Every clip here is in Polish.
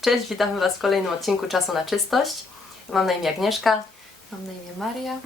Cześć, witamy Was w kolejnym odcinku Czasu na Czystość. Mam na imię Agnieszka. Mam na imię Maria.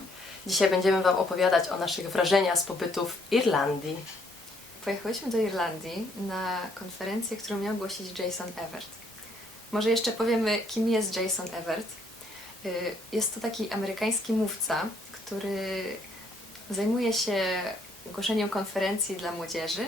Dzisiaj będziemy Wam opowiadać o naszych wrażeniach z pobytu w Irlandii. Pojechałyśmy do Irlandii na konferencję, którą miał głosić Jason Evert. Może jeszcze powiemy, kim jest Jason Evert. Y, Jest to taki amerykański mówca, który zajmuje się głoszeniem konferencji dla młodzieży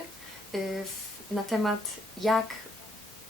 y, na temat, jak,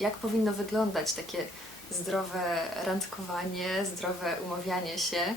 jak powinno wyglądać takie zdrowe randkowanie, zdrowe umawianie się y,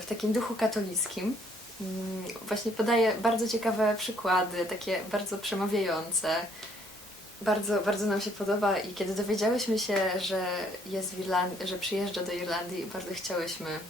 w takim duchu katolickim. Mm, Właśnie podaje bardzo ciekawe przykłady, takie bardzo przemawiające. Bardzo, bardzo nam się podoba i kiedy dowiedziałyśmy się, że jest w Irlandii, że przyjeżdża do Irlandii, bardzo chciałyśmy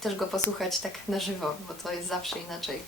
też go posłuchać tak na żywo, bo to jest zawsze inaczej.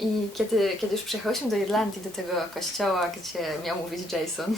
I kiedy, kiedy już przyjechałyśmy do Irlandii, do tego kościoła, gdzie miał mówić Jason,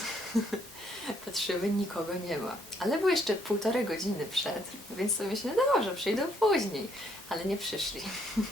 patrzymy, nikogo nie ma. Ale było jeszcze półtorej godziny przed, więc to myślę, no może przyjdą później, ale nie przyszli.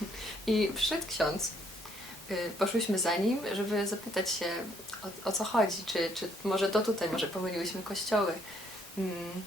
I przyszedł ksiądz. Y, Poszłyśmy za nim, żeby zapytać się o, o co chodzi, czy, czy może to tutaj, może pomyliłyśmy kościoły. Mm.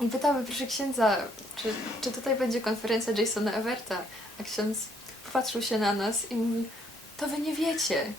I pytamy, proszę księdza, czy, czy tutaj będzie konferencja Jasona Everta? A ksiądz popatrzył się na nas i mówi, to wy nie wiecie.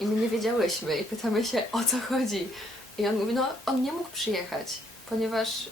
I my nie wiedziałyśmy i pytamy się, o co chodzi. I on mówi, no on nie mógł przyjechać, ponieważ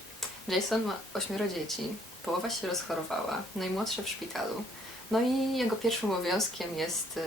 Jason ma ośmioro dzieci, połowa się rozchorowała, najmłodsze w szpitalu. No i jego pierwszym obowiązkiem jest y,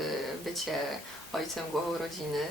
bycie ojcem, głową rodziny.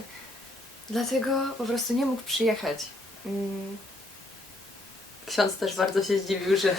Dlatego po prostu nie mógł przyjechać. Mm, Ksiądz też bardzo się zdziwił, że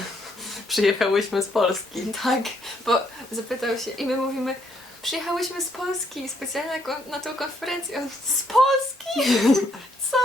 przyjechałyśmy z Polski. Tak, bo zapytał się i my mówimy, przyjechałyśmy z Polski specjalnie na, kon- na tą konferencję. On, z Polski? Co?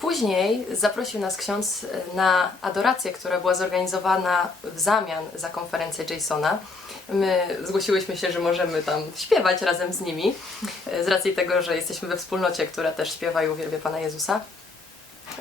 Później zaprosił nas ksiądz na adorację, która była zorganizowana w zamian za konferencję Jasona. My zgłosiłyśmy się, że możemy tam śpiewać razem z nimi, z racji tego, że jesteśmy we wspólnocie, która też śpiewa i uwielbia Pana Jezusa.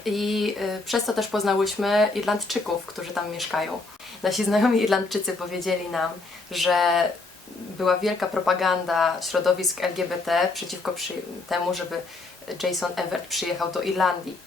I y, przez to też poznałyśmy Irlandczyków, którzy tam mieszkają. Nasi znajomi Irlandczycy powiedzieli nam, że była wielka propaganda środowisk LGBT przeciwko przy temu, żeby Jason Evert przyjechał do Irlandii.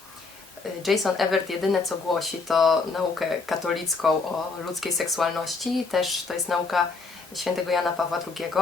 Y, Jason Evert jedyne co głosi to naukę katolicką o ludzkiej seksualności, też to jest nauka świętego Jana Pawła II.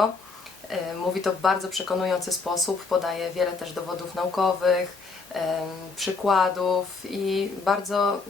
Y, Mówi to w bardzo przekonujący sposób, podaje wiele też dowodów naukowych, em, przykładów i bardzo,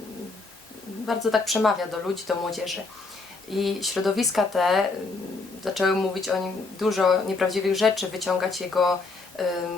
bardzo tak przemawia do ludzi, do młodzieży. I środowiska te ym, zaczęły mówić o nim dużo nieprawdziwych rzeczy, wyciągać jego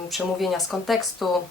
przemówienia z kontekstu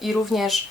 i również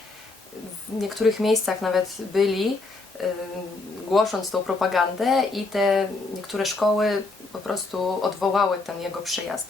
w niektórych miejscach nawet byli, ym, głosząc tą propagandę i te niektóre szkoły po prostu odwołały ten jego przyjazd.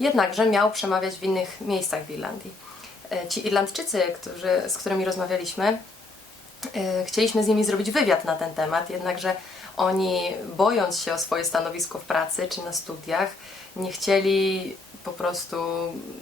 Jednakże miał przemawiać w innych miejscach w Irlandii. E, Ci Irlandczycy, którzy, z którymi rozmawialiśmy, e, chcieliśmy z nimi zrobić wywiad na ten temat, jednakże oni, bojąc się o swoje stanowisko w pracy czy na studiach, nie chcieli po prostu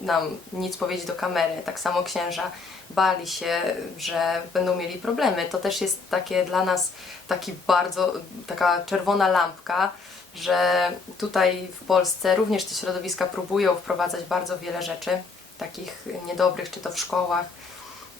nam nic powiedzieć do kamery. Tak samo księża bali się, że będą mieli problemy. To też jest takie dla nas taki bardzo, taka czerwona lampka, że tutaj w Polsce również te środowiska próbują wprowadzać bardzo wiele rzeczy, takich niedobrych, czy to w szkołach,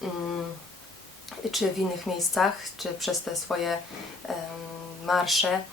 mm, czy w innych miejscach, czy przez te swoje marsze.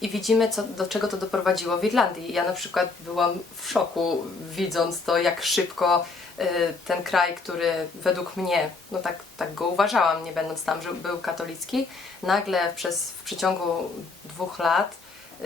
I widzimy, co, do czego to doprowadziło w Irlandii. Ja na przykład byłam w szoku, widząc to, jak szybko y, ten kraj, który według mnie, no tak, tak go uważałam, nie będąc tam, że był katolicki, nagle przez, w przeciągu dwóch lat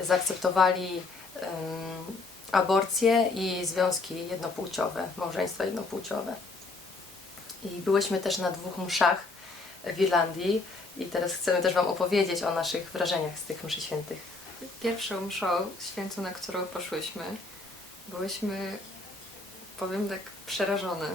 zaakceptowali aborcję i związki jednopłciowe, małżeństwa jednopłciowe. I byłyśmy też na dwóch mszach w Irlandii i teraz chcemy też Wam opowiedzieć o naszych wrażeniach z tych mszy świętych. Pierwszą mszą świętą, na którą poszłyśmy, byłyśmy, powiem tak, przerażone,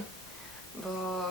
bo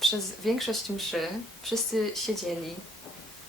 przez większość mszy wszyscy siedzieli,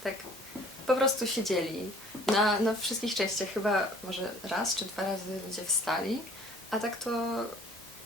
tak po prostu siedzieli. Na, na wszystkich częściach chyba może raz czy dwa razy ludzie wstali, a tak to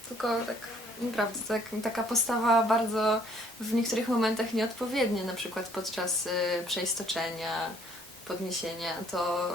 tylko tak naprawdę tak, taka postawa bardzo w niektórych momentach nieodpowiednia, na przykład podczas y, przeistoczenia, podniesienia, to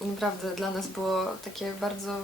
naprawdę dla nas było takie bardzo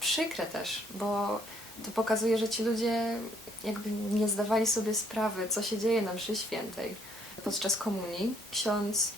przykre też, bo to pokazuje, że ci ludzie jakby nie zdawali sobie sprawy, co się dzieje na mszy świętej. Podczas komunii ksiądz,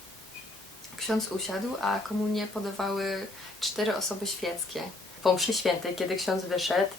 ksiądz usiadł, a komunię podawały cztery osoby świeckie. Po mszy świętej, kiedy ksiądz wyszedł,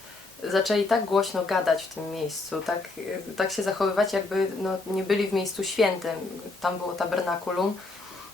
zaczęli tak głośno gadać w tym miejscu, tak, tak się zachowywać, jakby no, nie byli w miejscu świętym. Tam było tabernakulum,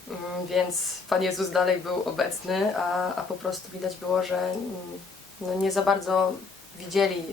mm, więc Pan Jezus dalej był obecny, a, a po prostu widać było, że mm, no, nie za bardzo widzieli,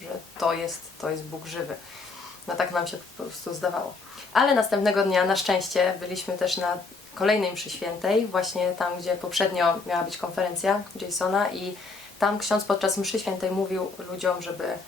że to jest, to jest Bóg żywy. No tak nam się po prostu zdawało. Ale następnego dnia na szczęście byliśmy też na kolejnej mszy świętej, właśnie tam, gdzie poprzednio miała być konferencja Jasona i tam ksiądz podczas mszy świętej mówił ludziom, żeby e,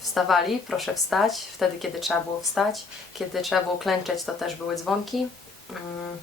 wstawali, proszę wstać, wtedy kiedy trzeba było wstać, kiedy trzeba było klęczeć, to też były dzwonki. Mm,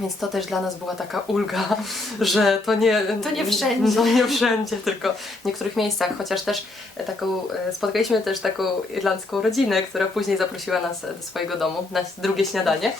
Więc to też dla nas była taka ulga, że to nie, To nie wszędzie. No nie wszędzie, tylko w niektórych miejscach, chociaż też taką, e, spotkaliśmy też taką irlandzką rodzinę, która później zaprosiła nas do swojego domu na drugie śniadanie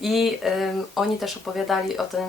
i em, oni też opowiadali o tym,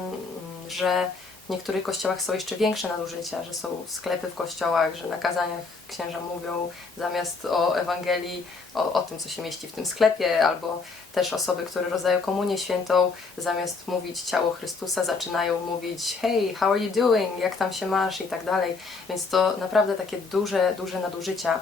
że w niektórych kościołach są jeszcze większe nadużycia, że są sklepy w kościołach, że na kazaniach księża mówią zamiast o Ewangelii, o, o tym, co się mieści w tym sklepie, albo też osoby, które rozdają komunię świętą, zamiast mówić ciało Chrystusa, zaczynają mówić hey, how are you doing, jak tam się masz i tak dalej. Więc to naprawdę takie duże, duże nadużycia.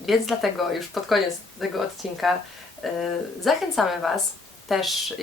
Więc dlatego już pod koniec tego odcinka y, zachęcamy Was też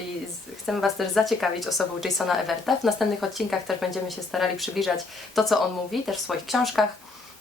chcemy Was też zaciekawić osobą Jasona Everta. W następnych odcinkach też będziemy się starali przybliżać to, co on mówi, też w swoich książkach,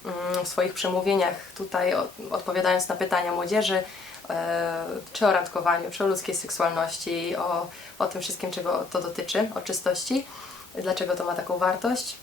mm, w swoich przemówieniach, tutaj odpowiadając na pytania młodzieży, e, czy o randkowaniu, czy o ludzkiej seksualności, o, o tym wszystkim, czego to dotyczy, o czystości, dlaczego to ma taką wartość.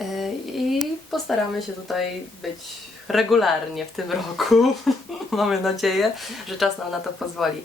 E, I postaramy się tutaj być regularnie w tym roku. Mamy nadzieję, że czas nam na to pozwoli.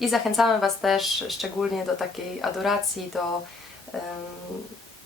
I zachęcamy Was też szczególnie do takiej adoracji, do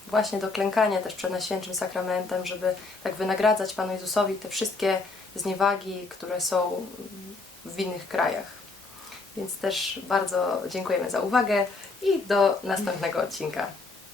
właśnie do klękania też przed Najświętszym Sakramentem, żeby tak wynagradzać Panu Jezusowi te wszystkie zniewagi, które są w innych krajach. Więc też bardzo dziękujemy za uwagę i do następnego odcinka.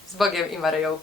Z Bogiem i Maryją.